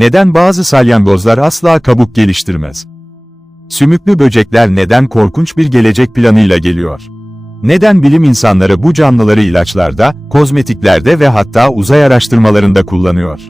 Neden bazı salyangozlar asla kabuk geliştirmez? Sümüklü böcekler neden korkunç bir gelecek planıyla geliyor? Neden bilim insanları bu canlıları ilaçlarda, kozmetiklerde ve hatta uzay araştırmalarında kullanıyor?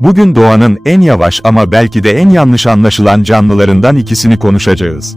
Bugün doğanın en yavaş ama belki de en yanlış anlaşılan canlılarından ikisini konuşacağız.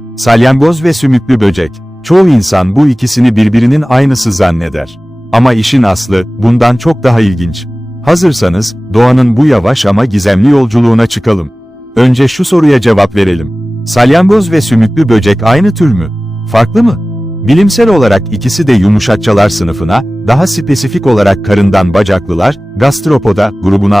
Salyangoz ve sümüklü böcek. Çoğu insan bu ikisini birbirinin aynısı zanneder. Ama işin aslı, bundan çok daha ilginç. Hazırsanız, doğanın bu yavaş ama gizemli yolculuğuna çıkalım. Önce şu soruya cevap verelim. Salyangoz ve sümüklü böcek aynı tür mü? Farklı mı? Bilimsel olarak ikisi de yumuşakçalar sınıfına, daha spesifik olarak karından bacaklılar, gastropoda grubuna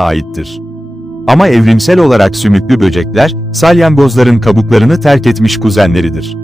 aittir. Ama evrimsel olarak sümüklü böcekler, salyangozların kabuklarını terk etmiş kuzenleridir.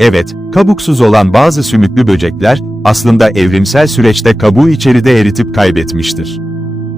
Evet, kabuksuz olan bazı sümüklü böcekler, aslında evrimsel süreçte kabuğu içeride eritip kaybetmiştir.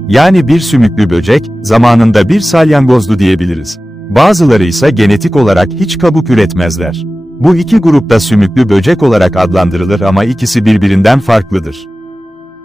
Yani bir sümüklü böcek, zamanında bir salyangozdu diyebiliriz. Bazıları ise genetik olarak hiç kabuk üretmezler. Bu iki grupta sümüklü böcek olarak adlandırılır ama ikisi birbirinden farklıdır.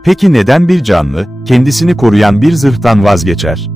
Peki neden bir canlı, kendisini koruyan bir zırhtan vazgeçer?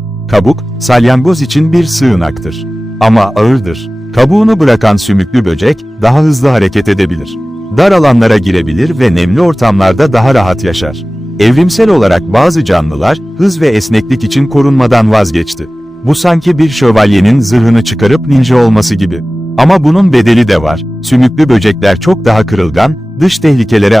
Kabuk, salyangoz için bir sığınaktır. Ama ağırdır. Kabuğunu bırakan sümüklü böcek, daha hızlı hareket edebilir. Dar alanlara girebilir ve nemli ortamlarda daha rahat yaşar. Evrimsel olarak bazı canlılar, hız ve esneklik için korunmadan vazgeçti. Bu sanki bir şövalyenin zırhını çıkarıp ninja olması gibi. Ama bunun bedeli de var. Sümüklü böcekler çok daha kırılgan, dış tehlikelere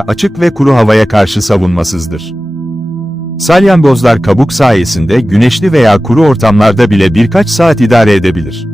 açık ve kuru havaya karşı savunmasızdır. Salyangozlar kabuk sayesinde güneşli veya kuru ortamlarda bile birkaç saat idare edebilir.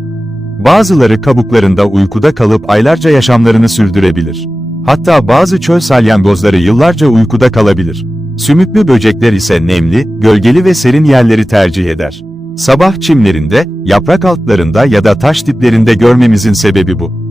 Bazıları kabuklarında uykuda kalıp aylarca yaşamlarını sürdürebilir. Hatta bazı çöl salyangozları yıllarca uykuda kalabilir. Sümüklü böcekler ise nemli, gölgeli ve serin yerleri tercih eder. Sabah çimlerinde, yaprak altlarında ya da taş diplerinde görmemizin sebebi bu.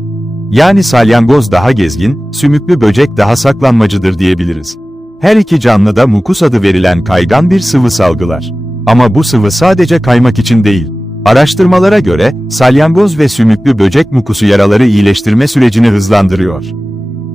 Yani salyangoz daha gezgin, sümüklü böcek daha saklanmacıdır diyebiliriz. Her iki canlı da mukus adı verilen kaygan bir sıvı salgılar. Ama bu sıvı sadece kaymak için değil. Araştırmalara göre, salyangoz ve sümüklü böcek mukusu yaraları iyileştirme sürecini hızlandırıyor.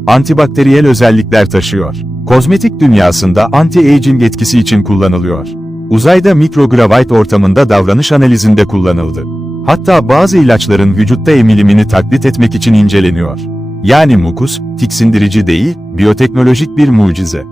Antibakteriyel özellikler taşıyor. Kozmetik dünyasında anti-aging etkisi için kullanılıyor. Uzayda mikrogravite ortamında davranış analizinde kullanıldı. Hatta bazı ilaçların vücutta emilimini taklit etmek için inceleniyor. Yani mukus, tiksindirici değil, biyoteknolojik bir mucize.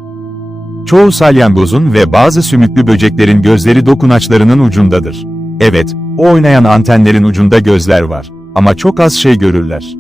Çoğu salyangozun ve bazı sümüklü böceklerin gözleri dokunaçlarının ucundadır. Evet, o oynayan antenlerin ucunda gözler var. Ama çok az şey görürler.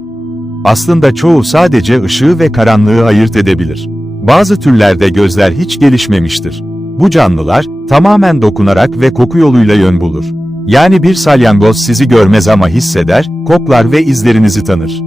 Aslında çoğu sadece ışığı ve karanlığı ayırt edebilir. Bazı türlerde gözler hiç gelişmemiştir. Bu canlılar, tamamen dokunarak ve koku yoluyla yön bulur. Yani bir salyangoz sizi görmez ama hisseder, koklar ve izlerinizi tanır.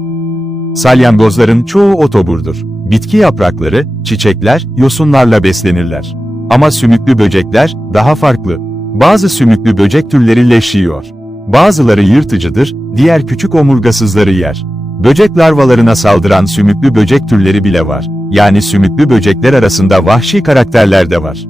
Salyangozların çoğu otoburdur. Bitki yaprakları, çiçekler, yosunlarla beslenirler. Ama sümüklü böcekler, daha farklı. Bazı sümüklü böcek türleri leş yiyor. Bazıları yırtıcıdır, diğer küçük omurgasızları yer. Böcek larvalarına saldıran sümüklü böcek türleri bile var. Yani sümüklü böcekler arasında vahşi karakterler de var.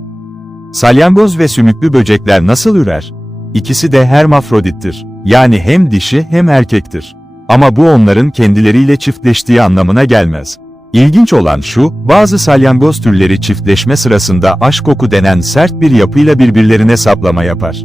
Salyangoz ve sümüklü böcekler nasıl ürer? İkisi de hermafrodittir. Yani hem dişi hem erkektir. Ama bu onların kendileriyle çiftleştiği anlamına gelmez. İlginç olan şu, bazı salyangoz türleri çiftleşme sırasında aşk oku denen sert bir yapıyla birbirlerine saplama yapar.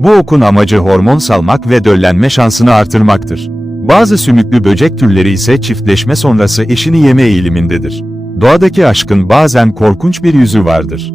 Bu okun amacı hormon salmak ve döllenme şansını artırmaktır. Bazı sümüklü böcek türleri ise çiftleşme sonrası eşini yeme eğilimindedir. Doğadaki aşkın bazen korkunç bir yüzü vardır.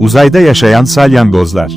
Uzayda yaşayan salyangozlar.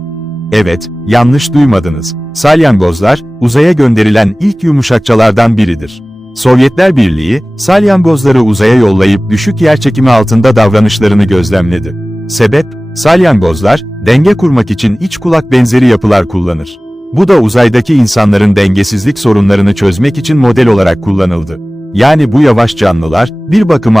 Evet, yanlış duymadınız. Salyangozlar, uzaya gönderilen ilk yumuşakçalardan biridir. Sovyetler Birliği, salyangozları uzaya yollayıp düşük yerçekimi altında davranışlarını gözlemledi. Sebep, salyangozlar, denge kurmak için iç kulak benzeri yapılar kullanır. Bu da uzaydaki insanların dengesizlik sorunlarını çözmek için model olarak kullanıldı. Yani bu yavaş canlılar, bir bakıma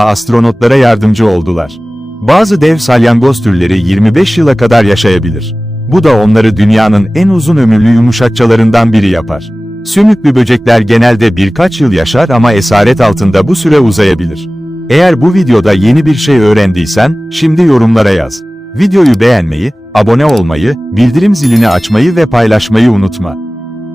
astronotlara yardımcı oldular. Bazı dev salyangoz türleri 25 yıla kadar yaşayabilir. Bu da onları dünyanın en uzun ömürlü yumuşakçalarından biri yapar. Sümüklü böcekler genelde birkaç yıl yaşar ama esaret altında bu süre uzayabilir. Eğer bu videoda yeni bir şey öğrendiysen, şimdi yorumlara yaz. Videoyu beğenmeyi, abone olmayı, bildirim zilini açmayı ve paylaşmayı unutma.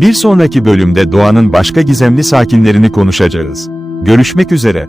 Bir sonraki bölümde doğanın başka gizemli sakinlerini konuşacağız. Görüşmek üzere.